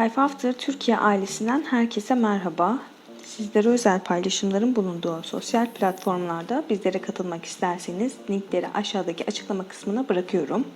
Life After Türkiye ailesinden herkese merhaba. Sizlere özel paylaşımların bulunduğu sosyal platformlarda bizlere katılmak isterseniz linkleri aşağıdaki açıklama kısmına bırakıyorum.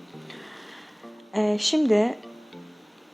Ee, şimdi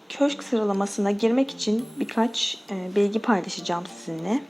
köşk sıralamasına girmek için birkaç e, bilgi paylaşacağım sizinle.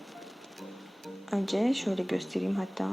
Önce şöyle göstereyim hatta.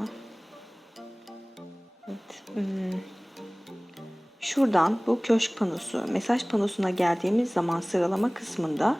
Evet. Hmm. Şuradan bu köşk panosu, mesaj panosuna geldiğimiz zaman sıralama kısmında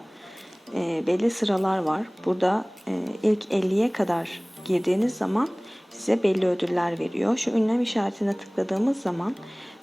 e, belli sıralar var. Burada e, ilk 50'ye kadar girdiğiniz zaman size belli ödüller veriyor. Şu ünlem işaretine tıkladığımız zaman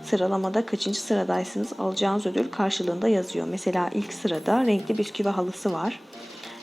sıralamada kaçıncı sıradaysanız alacağınız ödül karşılığında yazıyor. Mesela ilk sırada renkli bisküvi halısı var.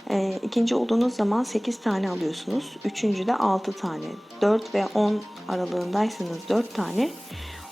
E, ikinci olduğunuz zaman 8 tane alıyorsunuz. Üçüncüde 6 tane. 4 ve 10 aralığındaysanız 4 tane.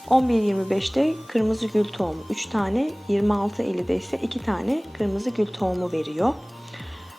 11.25'te kırmızı gül tohumu 3 tane, 26.50'de ise 2 tane kırmızı gül tohumu veriyor.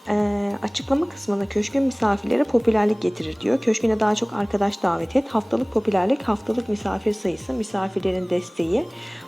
Ee, açıklama kısmına köşkün misafirlere popülerlik getirir diyor. Köşküne daha çok arkadaş davet et. Haftalık popülerlik, haftalık misafir sayısı, misafirlerin desteği.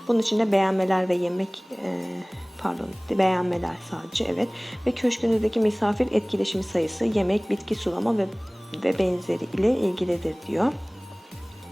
Bunun içinde beğenmeler ve yemek e, pardon beğenmeler sadece evet. Ve köşkünüzdeki misafir etkileşimi sayısı, yemek, bitki sulama ve, ve benzeri ile ilgilidir diyor.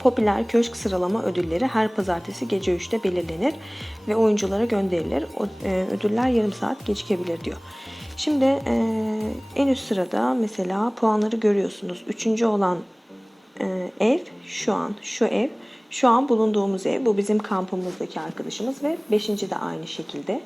Popüler köşk sıralama ödülleri her pazartesi gece 3'te belirlenir ve oyunculara gönderilir. E, ödüller yarım saat gecikebilir diyor. Şimdi e, en üst sırada mesela puanları görüyorsunuz. Üçüncü olan e, ev şu an şu ev. Şu an bulunduğumuz ev. Bu bizim kampımızdaki arkadaşımız ve beşinci de aynı şekilde.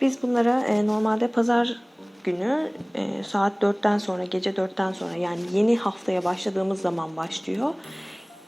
Biz bunlara normalde pazar günü saat 4'ten sonra gece 4'ten sonra yani yeni haftaya başladığımız zaman başlıyor.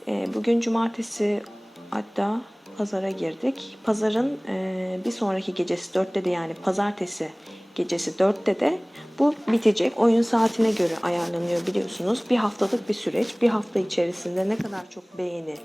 E, bugün cumartesi hatta pazara girdik. Pazarın e, bir sonraki gecesi 4'te de yani pazartesi gecesi 4'te de bu bitecek. Oyun saatine göre ayarlanıyor biliyorsunuz. Bir haftalık bir süreç. Bir hafta içerisinde ne kadar çok beğeni,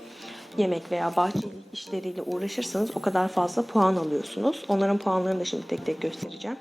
yemek veya bahçe işleriyle uğraşırsanız o kadar fazla puan alıyorsunuz. Onların puanlarını da şimdi tek tek göstereceğim.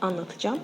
Anlatacağım.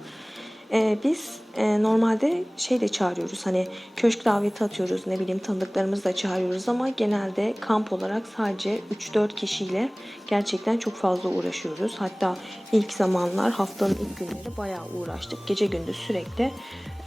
Ee, biz e, normalde şey de çağırıyoruz hani köşk daveti atıyoruz ne bileyim tanıdıklarımızı da çağırıyoruz ama genelde kamp olarak sadece 3-4 kişiyle gerçekten çok fazla uğraşıyoruz. Hatta ilk zamanlar haftanın ilk günleri bayağı uğraştık. Gece gündüz sürekli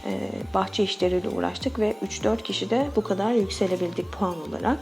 e, bahçe işleriyle uğraştık ve 3-4 kişi de bu kadar yükselebildik puan olarak.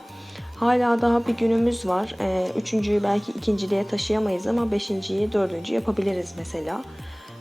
Hala daha bir günümüz var. E, üçüncüyü belki ikinciliğe taşıyamayız ama beşinciyi dördüncü yapabiliriz mesela.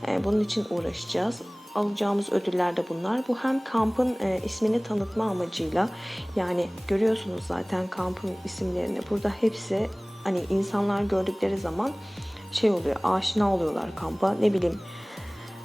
E, bunun için uğraşacağız. Alacağımız ödüller de bunlar. Bu hem kampın e, ismini tanıtma amacıyla yani görüyorsunuz zaten kampın isimlerini. Burada hepsi hani insanlar gördükleri zaman şey oluyor, aşina oluyorlar kampa. Ne bileyim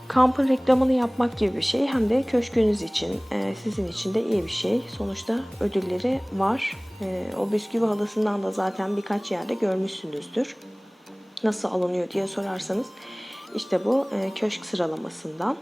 kampın reklamını yapmak gibi bir şey. Hem de köşkünüz için, e, sizin için de iyi bir şey. Sonuçta ödülleri var. E, o bisküvi halısından da zaten birkaç yerde görmüşsünüzdür. Nasıl alınıyor diye sorarsanız işte bu e, köşk sıralamasından.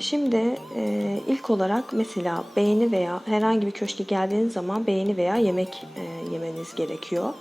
Şimdi e, ilk olarak mesela beğeni veya herhangi bir köşke geldiğiniz zaman beğeni veya yemek e, yemeniz gerekiyor.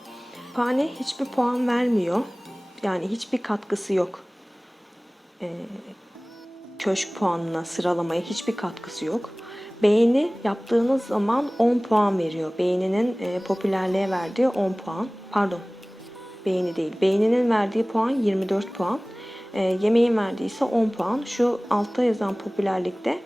Pane hiçbir puan vermiyor. Yani hiçbir katkısı yok. E, köşk puanına sıralamaya hiçbir katkısı yok. Beğeni yaptığınız zaman 10 puan veriyor. Beğeninin e, popülerliğe verdiği 10 puan. Pardon. Beğeni değil. Beğeninin verdiği puan 24 puan. E, yemeğin verdiyse 10 puan. Şu altta yazan popülerlikte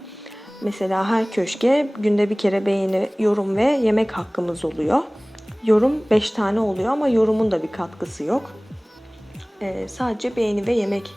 mesela her köşke günde bir kere beğeni, yorum ve yemek hakkımız oluyor. Yorum 5 tane oluyor ama yorumun da bir katkısı yok. E, sadece beğeni ve yemek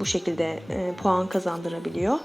bu şekilde e, puan kazandırabiliyor.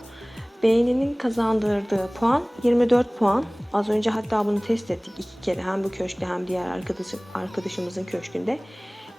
Beğeninin kazandırdığı puan 24 puan. Az önce hatta bunu test ettik iki kere hem bu köşkte hem diğer arkadaşım, arkadaşımızın köşkünde.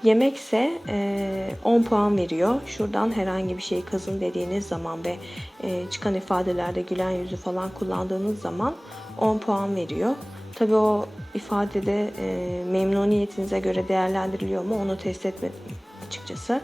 Yemekse e, 10 puan veriyor. Şuradan herhangi bir şey kazın dediğiniz zaman ve e, çıkan ifadelerde gülen yüzü falan kullandığınız zaman 10 puan veriyor. Tabi o ifadede e, memnuniyetinize göre değerlendiriliyor mu onu test etmedim açıkçası.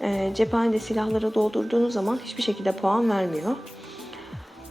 E, cephanede silahları doldurduğunuz zaman hiçbir şekilde puan vermiyor.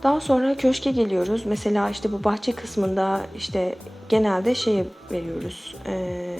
Daha sonra köşke geliyoruz. Mesela işte bu bahçe kısmında işte genelde şey veriyoruz. Eee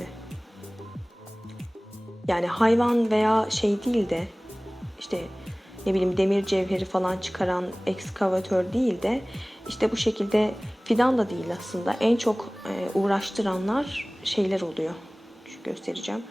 yani hayvan veya şey değil de işte ne bileyim demir cevheri falan çıkaran ekskavatör değil de işte bu şekilde fidan da değil aslında. En çok e, uğraştıranlar şeyler oluyor. Şu göstereceğim.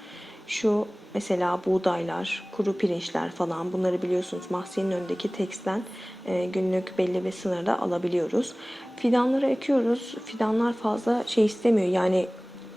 Şu mesela buğdaylar, kuru pirinçler falan bunları biliyorsunuz mahzenin önündeki tekstten e, günlük belli bir sınırda alabiliyoruz. Fidanları ekiyoruz. Fidanlar fazla şey istemiyor. Yani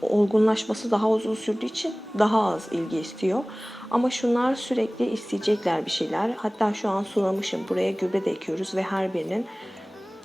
olgunlaşması daha uzun sürdüğü için daha az ilgi istiyor. Ama şunlar sürekli isteyecekler bir şeyler. Hatta şu an sulamışım. Buraya gübre de ekiyoruz ve her birinin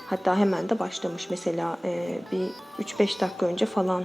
hatta hemen de başlamış. Mesela e, bir 3-5 dakika önce falan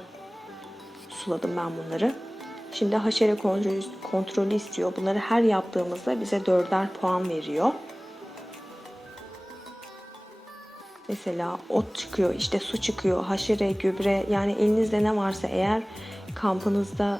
suladım ben bunları. Şimdi haşere kontrolü, kontrolü istiyor. Bunları her yaptığımızda bize dörder puan veriyor. Mesela ot çıkıyor, işte su çıkıyor, haşere, gübre yani elinizde ne varsa eğer kampınızda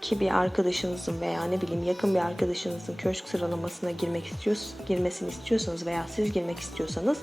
ki bir arkadaşınızın veya ne bileyim yakın bir arkadaşınızın köşk sıralamasına girmek istiyorsanız, girmesini istiyorsanız veya siz girmek istiyorsanız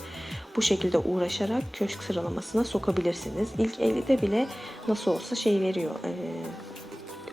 bu şekilde uğraşarak köşk sıralamasına sokabilirsiniz. İlk 50'de bile nasıl olsa şey veriyor, e,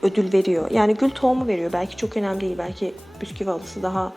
ödül veriyor. Yani gül tohumu veriyor. Belki çok önemli değil. Belki bisküvi alısı daha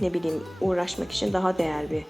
ne bileyim uğraşmak için daha değer bir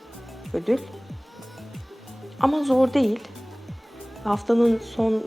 ödül. Ama zor değil. Haftanın son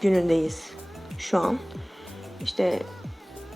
günündeyiz şu an. İşte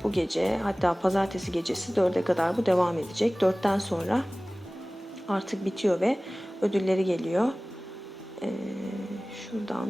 bu gece hatta pazartesi gecesi 4'e kadar bu devam edecek. 4'ten sonra artık bitiyor ve ödülleri geliyor. Ee, şuradan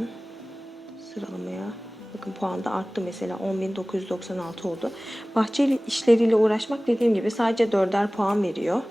sıralamaya bakın puan da arttı mesela 10.996 oldu. Bahçeli işleriyle uğraşmak dediğim gibi sadece 4'er puan veriyor.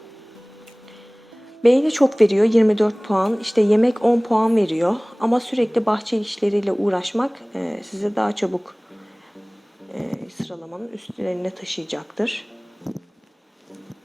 Beğeni çok veriyor 24 puan. İşte yemek 10 puan veriyor. Ama sürekli bahçe işleriyle uğraşmak e, size daha çabuk e, sıralamanın üstlerine taşıyacaktır.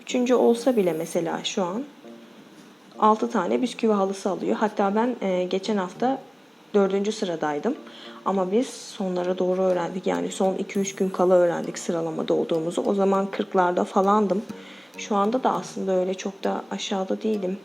Üçüncü olsa bile mesela şu an 6 tane bisküvi halısı alıyor. Hatta ben e, geçen hafta dördüncü sıradaydım. Ama biz sonlara doğru öğrendik. Yani son 2-3 gün kala öğrendik sıralamada olduğumuzu. O zaman 40'larda falandım. Şu anda da aslında öyle çok da aşağıda değilim.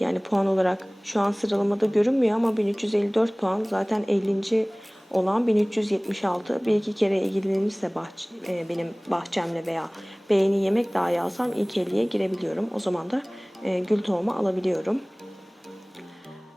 Yani puan olarak şu an sıralamada görünmüyor ama 1354 puan zaten 50. olan 1376. Bir iki kere ilgilenirse bahç e, benim bahçemle veya beğeni yemek dahi alsam ilk 50'ye girebiliyorum. O zaman da e, gül tohumu alabiliyorum.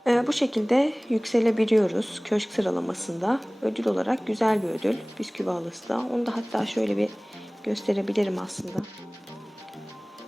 E, bu şekilde yükselebiliyoruz köşk sıralamasında. Ödül olarak güzel bir ödül. Bisküvi halısı da. Onu da hatta şöyle bir gösterebilirim aslında.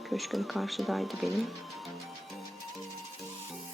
Köşküm karşıdaydı benim.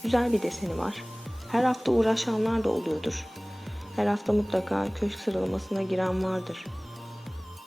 Güzel bir deseni var. Her hafta uğraşanlar da oluyordur. Her hafta mutlaka köşk sıralamasına giren vardır.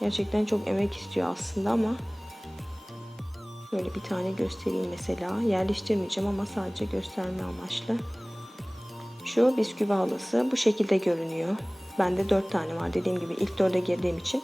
Gerçekten çok emek istiyor aslında ama şöyle bir tane göstereyim mesela. Yerleştirmeyeceğim ama sadece gösterme amaçlı. Şu bisküvi halısı bu şekilde görünüyor. Bende 4 tane var. Dediğim gibi ilk 4'e girdiğim için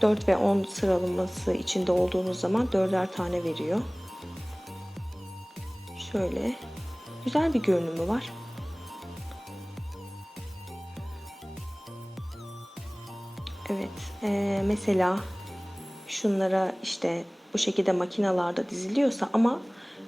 4 ve 10 sıralaması içinde olduğunuz zaman 4'er tane veriyor. Şöyle güzel bir görünümü var. Evet, e, mesela şunlara işte bu şekilde makinalarda diziliyorsa ama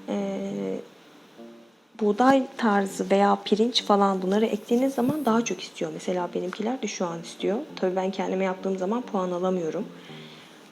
e, buğday tarzı veya pirinç falan bunları ektiğiniz zaman daha çok istiyor. Mesela benimkiler de şu an istiyor. Tabii ben kendime yaptığım zaman puan alamıyorum.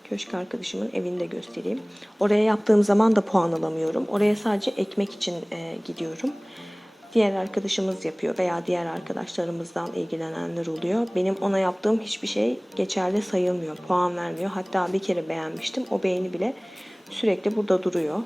Köşk arkadaşımın evini de göstereyim. Oraya yaptığım zaman da puan alamıyorum. Oraya sadece ekmek için e, gidiyorum. Diğer arkadaşımız yapıyor veya diğer arkadaşlarımızdan ilgilenenler oluyor. Benim ona yaptığım hiçbir şey geçerli sayılmıyor. Puan vermiyor. Hatta bir kere beğenmiştim. O beğeni bile sürekli burada duruyor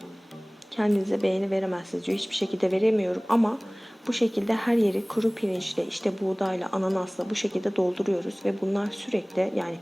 kendinize beğeni veremezsiniz diyor. Hiçbir şekilde veremiyorum ama bu şekilde her yeri kuru pirinçle, işte buğdayla, ananasla bu şekilde dolduruyoruz ve bunlar sürekli yani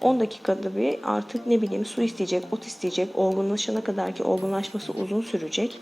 10 dakikada bir artık ne bileyim su isteyecek, ot isteyecek, olgunlaşana kadar ki olgunlaşması uzun sürecek.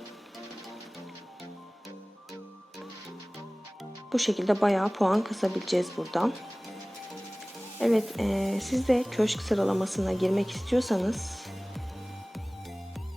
Bu şekilde bayağı puan kasabileceğiz buradan. Evet, e, siz de köşk sıralamasına girmek istiyorsanız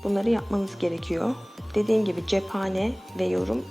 Bunları yapmanız gerekiyor. Dediğim gibi cephane ve yorum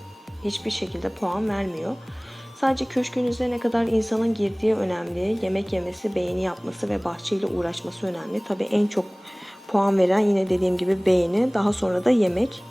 hiçbir şekilde puan vermiyor. Sadece köşkünüzde ne kadar insanın girdiği önemli. Yemek yemesi, beğeni yapması ve bahçeyle uğraşması önemli. Tabii en çok puan veren yine dediğim gibi beğeni. Daha sonra da yemek.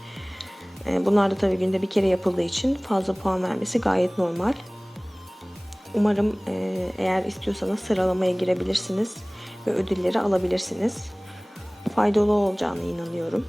Ee, bunlar da tabii günde bir kere yapıldığı için fazla puan vermesi gayet normal. Umarım e, eğer istiyorsanız sıralamaya girebilirsiniz ve ödülleri alabilirsiniz faydalı olacağını inanıyorum.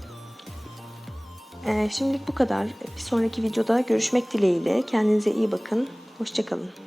Ee, şimdilik bu kadar. Bir sonraki videoda görüşmek dileğiyle. Kendinize iyi bakın. Hoşçakalın.